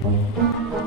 Música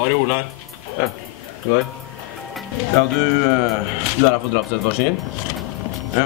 Harry Ola her. God dag. Ja, du, eh, du er her for drapsetterforskningen? Ja.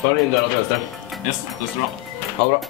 Da er det inn døra til venstre. Yes, det står bra. Ha det bra.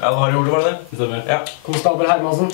Ja, det var Ole, var det det? Det stemmer. Ja. Konstabel Hermansen.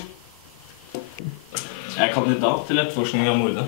Jeg er kandidat til etterforskning av mordet.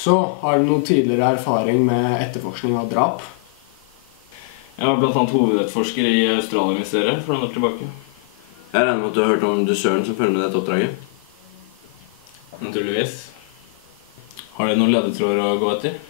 Så har du noen tidligere erfaring med etterforskning av drap. Jeg var annet hovedetterforsker i Australia-mysteriet for noen år tilbake. Jeg regner med at du har hørt om dusøren som følger med dette oppdraget? Naturligvis. Har du noen ledetråder å gå etter?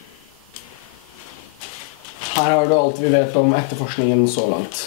Her har du alt vi vet om etterforskningen så langt.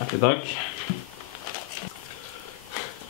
Hjertelig takk.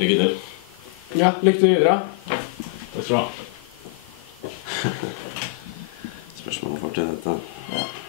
Lykke til. Ja, lykke til videre. Takk skal du ha. Spørsmål om får til dette. God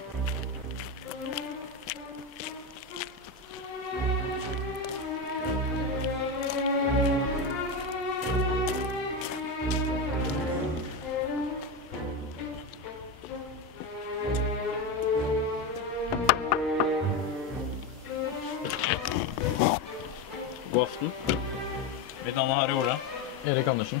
Mitt navn i Ola. Erik Andersen.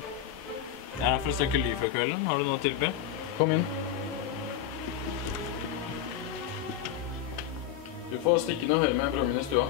Jeg er her for å søke ly for kvelden. Har du noe å tilby? Kom inn. Du får stikke inn og høre med broren min i stua.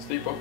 Stig på.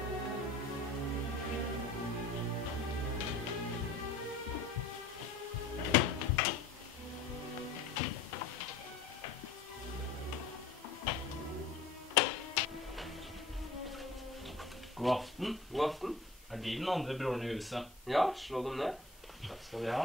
God aften. God aften. Er de den andre broren i huset? Ja, slå dem ned. Takk skal vi ha.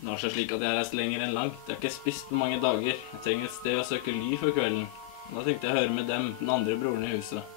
Det har seg slik at jeg har reist lenger enn langt. Jeg har ikke spist på mange dager. Jeg trenger et sted å søke ly for kvelden. Da tenkte jeg å høre med dem, den andre broren i huset.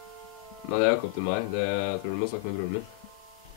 Nei, det er jo ikke opp til meg. Det, jeg tror du må snakke med broren min.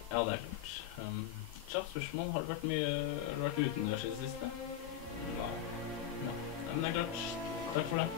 Ja, det er klart. Um, Kjapt spørsmål. Har du vært mye Har du vært utendørs i det siste? Nei. Ja. Nei, men det er klart. Takk for det.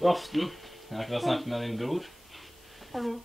God aften. Jeg har akkurat snakket med din bror.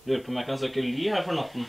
Lurer på om jeg kan søke ly her for natten.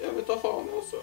Jeg vet da faen, altså.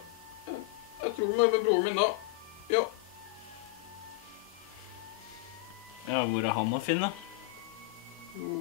Jeg, jeg tror du må med broren min da. Ja. Ja, hvor er han å finne? Jo,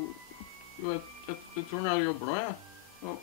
jo, jeg, jeg, jeg tror han er og jobber nå, jeg. Ja.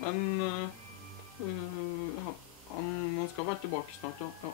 Men han, han, han skal være tilbake snart, ja. ja.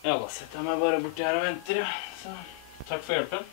Ja, da setter jeg meg bare borti her og venter, ja. Så takk for hjelpen.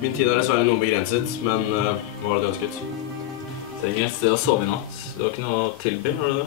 Min tid er dessverre noe begrenset, men uh, hva var det du ønsket? Trenger et sted å sove i natt. Du har ikke noe å tilby, har du det?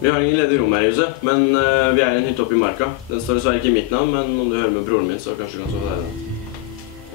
Vi har ingen ledige rom her i huset, men uh, vi er i en hytte oppe i marka. Den står dessverre ikke i mitt navn, men om du hører med broren min, så kanskje du kan sove der. i natt.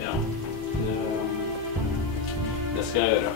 Ja. Det, det skal jeg gjøre.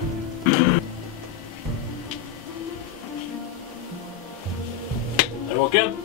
Er du våken?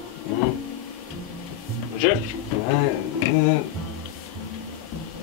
Unnskyld?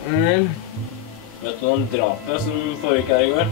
Vet du om drapet som foregikk her i går?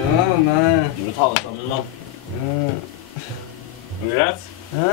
Ja, nei Du må ta deg sammen, mann. Mm. Er det greit? Hæ?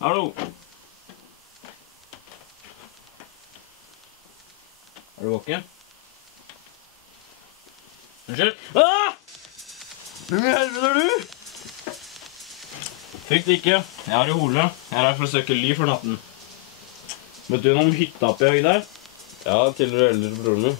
Hallo. Du våken? Unnskyld? Ah! Hvem i helvete er du? Frykt ikke. Jeg er i Hole. Jeg er her for å søke ly for natten. Vet du noe om hytta oppi høy der? Ja, tilhører eldre broren min.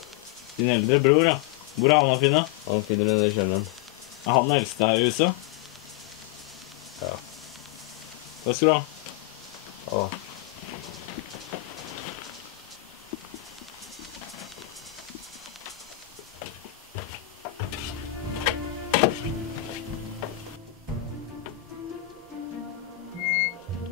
Din eldre bror, ja. Hvor er han å finne? Han finner den i kjelleren. Er han den eldste her i huset? Ja. Hva skal du ha. Ja.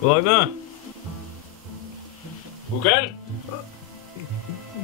God dag, du. God kveld.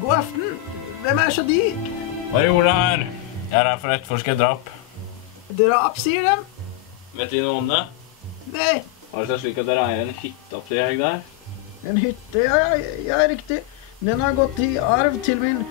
God aften. Hvem er så de? Hva gjorde det her? Jeg er her for å etterforske et drap. Drap, sier de. Vet de noe om det? Nei, Har det seg slik at dere eier en hytte oppi jeg der? en hytte. Ja, ja, ja, riktig. Den har gått i arv til min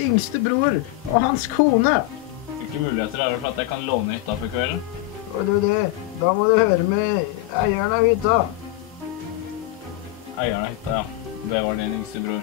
yngste bror og hans kone. Hvilke muligheter er det for at jeg kan låne hytta for kvelden? Og du, det, da må du høre med eieren av hytta. Eieren av hytta, ja. Det var din yngste bror.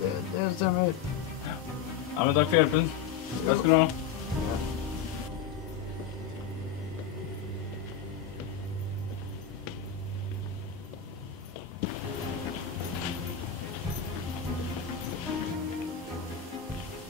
Det, det stemmer. Ja, men takk for hjelpen. Takk skal du ha.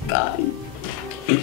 Nei.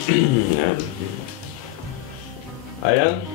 Hei igjen.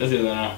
Skal jeg si dere.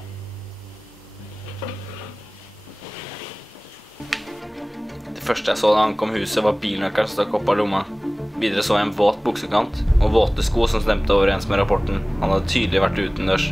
Det første jeg så da han kom huset, var bilnøkkelen som stakk opp av lomma. Videre så jeg en våt buksekant og våte sko som stemte overens med rapporten. Han hadde tydelig vært utendørs.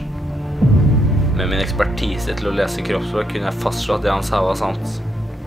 Med min ekspertise til å lese kroppsspråk kunne jeg fastslå at det han sa, var sant.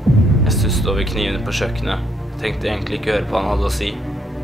Jeg stusset over knivene på kjøkkenet. Tenkte egentlig ikke høre på hva han hadde å si.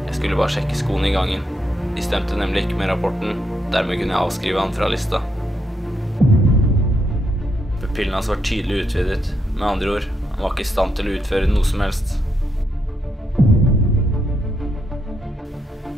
Jeg skulle bare sjekke skoene i gangen. De stemte nemlig ikke med rapporten. Dermed kunne jeg avskrive han fra lista. Pupillene hans var tydelig utvidet. Med andre ord, han var ikke i stand til å utføre noe som helst.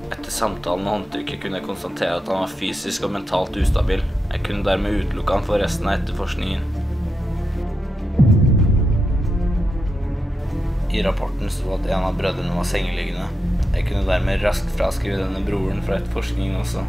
Etter samtalen med håndtrykket kunne jeg konstatere at han var fysisk og mentalt ustabil. Jeg kunne dermed utelukke han for resten av etterforskningen. I rapporten sto at en av brødrene var sengeliggende. Jeg kunne dermed raskt fraskrive denne broren fra etterforskningen også.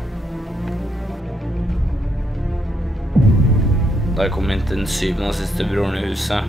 Da jeg kom inn til den syvende og siste broren i huset,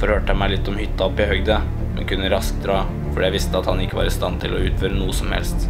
forhørte jeg meg litt om hytta oppe i høgde, men kunne raskt dra, fordi jeg visste at han ikke var i stand til å utføre noe som helst.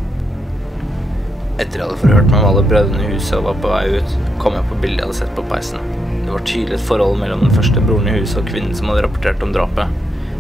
Etter jeg hadde forhørt meg med alle brødrene i huset og var på vei ut, kom jeg på bildet jeg hadde sett på peisen. Det var tydelig et forhold mellom den første broren i huset og kvinnen som hadde rapportert om drapet.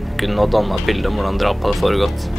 Jeg kunne nå danne et bilde om hvordan drapet hadde foregått.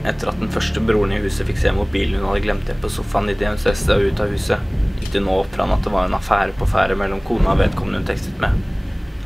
Etter at den første broren i huset fikk se mobilen hun hadde glemt igjen på sofaen idet hun stresset seg ut av huset, gikk det nå opp for han at det var en affære på ferde mellom kona og vedkommende hun tekstet med.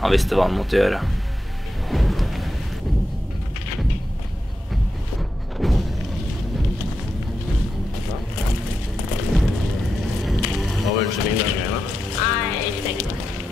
Han visste hva han måtte gjøre. Hva var unnskyldningen denne gangen, da?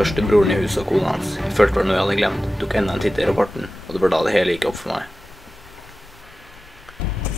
Første broren i huset og kona hans. Jeg følte det var noe jeg hadde glemt. Tok enda en titt i rapporten, og det var da det hele gikk opp for meg.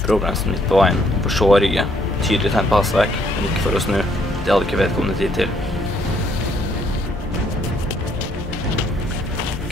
Bråbremsen midt på veien, for så å rygge. Tydelig tegn på hastverk, men ikke for å snu. Det hadde ikke vedkommende tid til.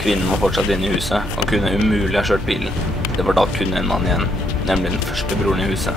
Kvinnen var fortsatt inne i huset, og kunne umulig ha kjørt bilen. Det var da kun en mann igjen, nemlig den første broren i huset.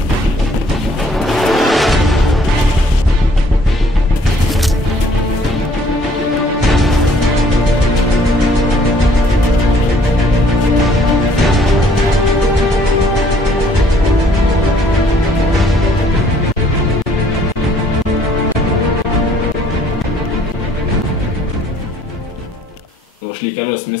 Slik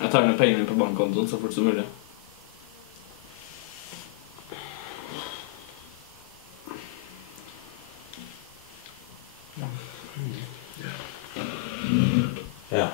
jeg tar ned pengene på bankkontoen så fort som mulig. Ja.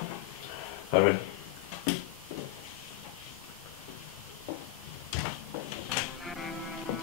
Farvel.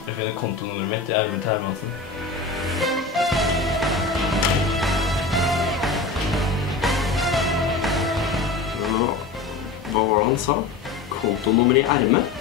Jeg finner kontonummeret mitt i til Hermansen. Han sa? kontonummeret i ermet?